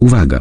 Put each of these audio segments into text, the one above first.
Uwaga!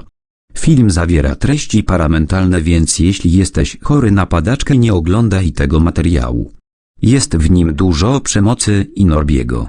Film zawiera treści paramentalne więc jeśli jesteś chory na padaczkę nie oglądaj tego materiału. Jest w nim dużo przemocy i Norbiego.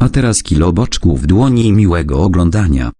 A teraz kilo boczków w dłoni miłego oglądania.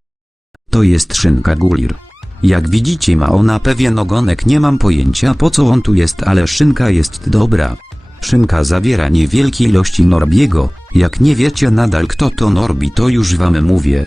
To jest szynka gulir. Jak widzicie ma ona pewien ogonek nie mam pojęcia po co on tu jest ale szynka jest dobra. Szynka zawiera niewielkie ilości Norbiego, jak nie wiecie nadal kto to Norbi to już wam mówię.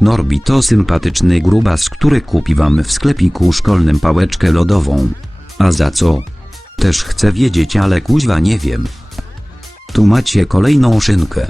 Norbi to sympatyczny grubas który kupi wam w sklepiku szkolnym pałeczkę lodową. A za co? Też chcę wiedzieć ale kuźwa nie wiem. Tu macie kolejną szynkę.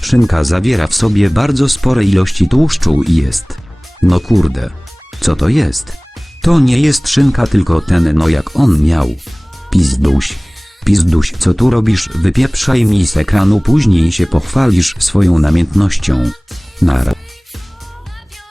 Szynka zawiera w sobie bardzo spore ilości tłuszczu i jest. No kurde. Co to jest? To nie jest szynka tylko ten no jak on miał. Pizduś. Pizduś co tu robisz wypieprzaj mi z ekranu później się pochwalisz swoją namiętnością. Nara.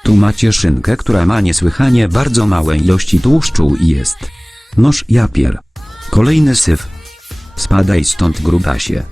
Tu macie szynkę która ma niesłychanie bardzo małe ilości tłuszczu i jest. Noż japier. Kolejny syf. Spadaj stąd grubasie.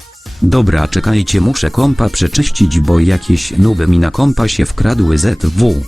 Dobra czekajcie muszę kompa przeczyścić bo jakieś nuby mi na kompa się wkradły ZW.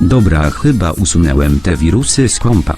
Dobra chyba usunęłem te wirusy z kompa.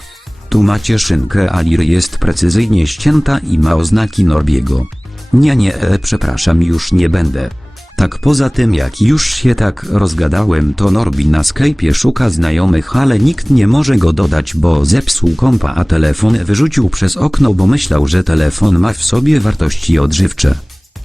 Tu macie szynkę Alir jest precyzyjnie ścięta i ma oznaki Norbiego. Nie nie e, przepraszam już nie będę. Tak poza tym jak już się tak rozgadałem to Norbi na Skype'ie szuka znajomych ale nikt nie może go dodać bo zepsuł kompa a telefon wyrzucił przez okno bo myślał że telefon ma w sobie wartości odżywcze.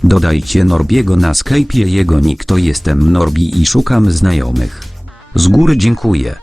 Dodajcie Norbiego na Skype'ie jego nick to jestem Norbi i szukam znajomych. Z góry dziękuję.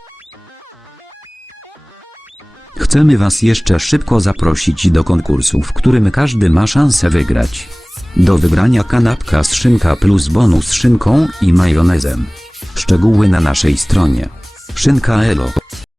Chcemy Was jeszcze szybko zaprosić do konkursu, w którym każdy ma szansę wygrać. Do wybrania kanapka z szynka plus bonus z szynką i majonezem. Szczegóły na naszej stronie. Szynka Elo.